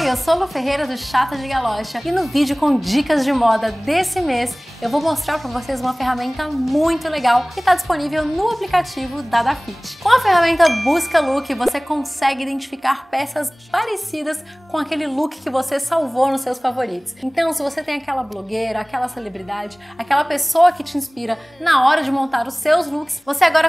Oi, eu sou Lu Ferreira do Chata de Galocha e no vídeo com dicas de moda desse mês eu vou mostrar para vocês uma ferramenta muito legal que está disponível no aplicativo da Dafit. Com a ferramenta Busca Look, você consegue identificar peças parecidas com aquele look que você salvou nos seus favoritos. Então, se você tem aquela blogueira, aquela celebridade, aquela pessoa que te inspira na hora de montar os seus looks, você agora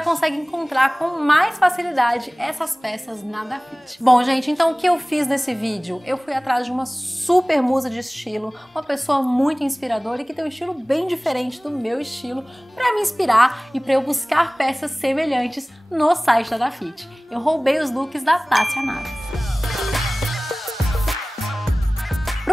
consegue encontrar com mais facilidade essas peças na Dafit. Bom, gente, então o que eu fiz nesse vídeo? Eu fui atrás de uma super musa de estilo, uma pessoa muito inspiradora e que tem um estilo bem diferente do meu estilo para me inspirar e para eu buscar peças semelhantes no site da Dafit. Eu roubei os looks da Tássia Naves.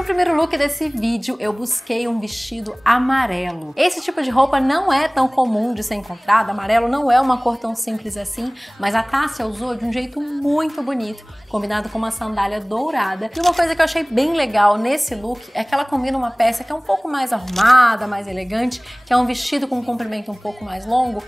Primeiro look desse vídeo, eu busquei um vestido amarelo. Esse tipo de roupa não é tão comum de ser encontrado, amarelo não é uma cor tão simples assim, mas a Tássia usou de um jeito muito bonito, combinado com uma sandália dourada. E uma coisa que eu achei bem legal nesse look é que ela combina uma peça que é um pouco mais arrumada, mais elegante, que é um vestido com um comprimento um pouco mais longo,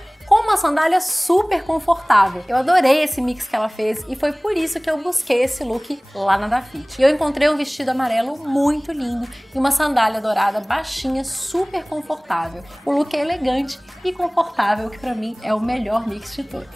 uma sandália super confortável. Eu adorei esse mix que ela fez e foi por isso que eu busquei esse look lá na Dafit. E eu encontrei um vestido amarelo muito lindo e uma sandália dourada baixinha, super confortável. O look é elegante e confortável, que para mim é o melhor mix de todos.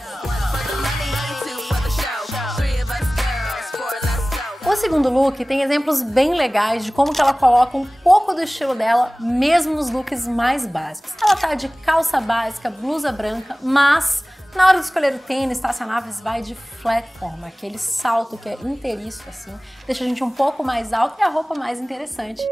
O segundo look tem exemplos bem legais de como que ela coloca um pouco do estilo dela, mesmo nos looks mais básicos. Ela tá de calça básica, blusa branca, mas na hora de escolher o tênis, Tassia Naves vai de platform, aquele salto que é inteiriço assim, deixa a gente um pouco mais alto e a roupa mais interessante.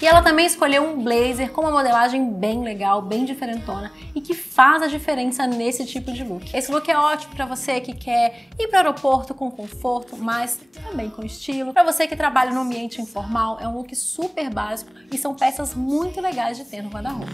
E ela também escolheu um blazer com uma modelagem bem legal, bem diferentona e que faz a diferença nesse tipo de look. Esse look é ótimo para você que quer ir para o aeroporto com conforto, mas também com estilo. Para você que trabalha no ambiente informal, é um look super básico e são peças muito legais de ter no guarda-roupa.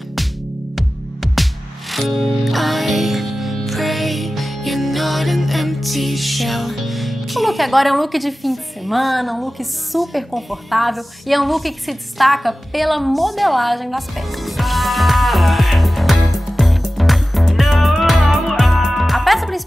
O look agora é um look de fim de semana, um look super confortável e é um look que se destaca pela modelagem das peças.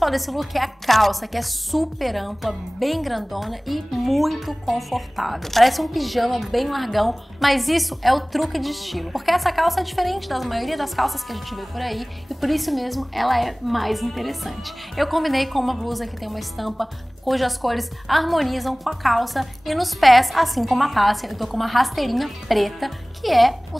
Principal desse look é a calça, que é super ampla, bem grandona e muito confortável. Parece um pijama bem largão, mas isso é o truque de estilo, porque essa calça é diferente da maioria das calças que a gente vê por aí e por isso mesmo ela é mais interessante. Eu combinei com uma blusa que tem uma estampa cujas cores harmonizam com a calça e nos pés, assim como a Tássia, eu tô com uma rasteirinha preta, que é o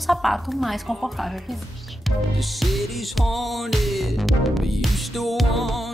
sapato mais confortável que existe.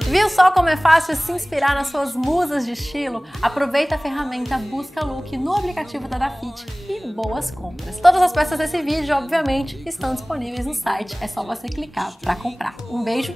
Viu só como é fácil se inspirar nas suas musas de estilo? Aproveita a ferramenta Busca Look no aplicativo da Dafit e boas compras. Todas as peças desse vídeo, obviamente, estão disponíveis no site. É só você clicar para comprar. Um beijo,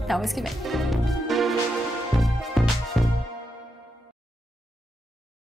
até o mês que vem.